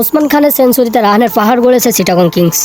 ওসমান খানের সেঞ্চুরিতে রানের পাহাড় গড়েছে চিটাগং কিংস।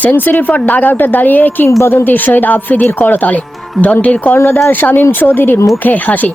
সেঞ্চুরির পর ডাগ আউটে দাঁড়িয়ে কিংবদন্তি শহীদ আফ্রিদির করতালে। দলটির কর্ণধার শামীম চৌধুরীর মুখে হাসি।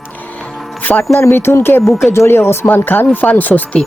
পার্টনার মিথুনকে বুকে জড়িয়ে ওসমান খান ফান স্বস্তি।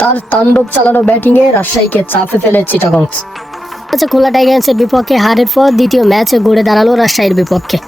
তার তাণ্ডব চালানো ব্যাটিংয়ে রাজশাহীকে চাপে ফেলে চিটাগং। আচ্ছা খোলা টাইগার্সের বিপক্ষে হারের পর দ্বিতীয় ম্যাচে গড়ে দাঁড়াল রাজশাহীর বিপক্ষে।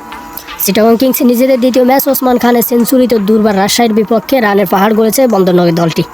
চিটাগং কিংস নিজেদের দ্বিতীয় ম্যাচ ওসমান খানের সেঞ্চুরিতে দুর্বার রাজশাহীর বিপক্ষে রানের পাহাড় গড়েছে বন্দরনগর দলটি।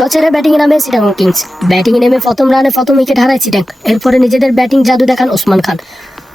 টচেরে ব্যাটিংয়ে নামে সিটাং কিংস। ব্যাটিংয়ে নেমে প্রথম রানে প্রথম উইকেট হারায় সিটাং। এরপরে নিজেদের ব্যাটিং জাদু দেখান ওসমান খান।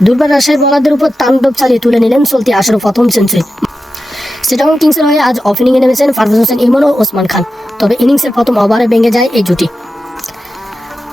দুর্বার রাজশাহীর বলারদের উপর তাণ্ডব চালিয়ে তুলে নিলেন চলতি আসার প্রথম সেঞ্চুরি চিটাগং কিংসের হয়ে আজ ওপেনিংয়ে নেমেছেন ফারফুজ হোসেন ইমন ও ওসমান খান। তবে ইনিংসের প্রথম ওভারে ভেঙে যায় এই জুটি।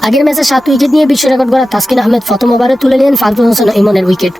আগের ম্যাচে সাত উইকেট নিয়ে বিশ্ব রেকর্ড করা তাসকিন আহমেদ প্রথম ওভারে তুলে নিলেন ফারফুজ হোসেন ইমনের উইকেট।